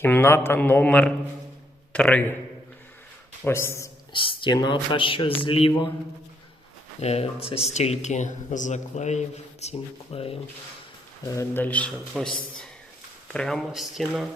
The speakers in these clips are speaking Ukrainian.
Кімната номер 3. Ось стіна та, що зліва. Е, Це стільки заклеїв цим клеєм. Далі ось прямо стіна.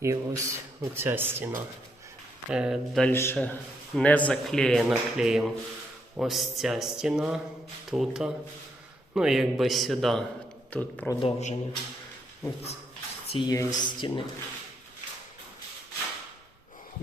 І ось оця стіна. Далі не заклеєна клеєм. Ось ця стіна тут. Ну, і якби сюди. Тут продовження ось цієї стіни.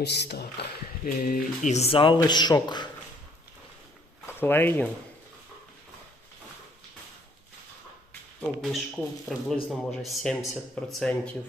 Ось так. Е, І залишок клею. Ну, мішку приблизно може 70%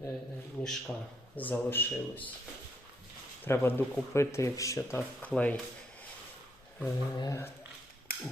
е, мішка залишилось. Треба докупити, якщо так, клей.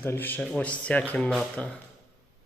Далі ось ця кімната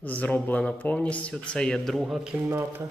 зроблена повністю. Це є друга кімната.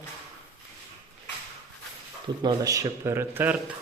Тут треба ще перетерти.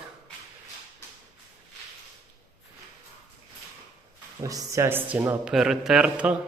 Ось ця стіна перетерта.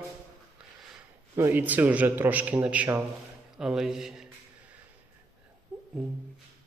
Ну і цю вже трошки почав. Але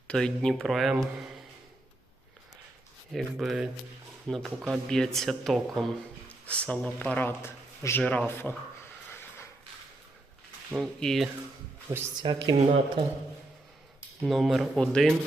той Дніпро М якби напука б'ється током сам апарат жирафа. Ну і ось ця кімната номер один.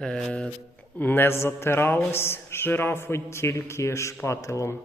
Е, не затиралась жирафою, тільки шпателом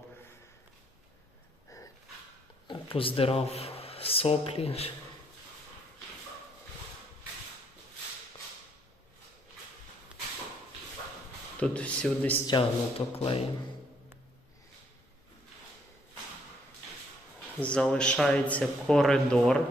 поздирав соплі. Тут всюди стягнуто клеєм. Залишається коридор.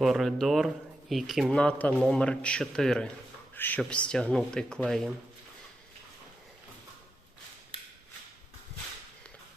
Коридор і кімната номер 4, щоб стягнути клеєм.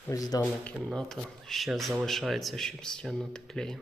Ось дана кімната ще залишається, щоб стягнути клеєм.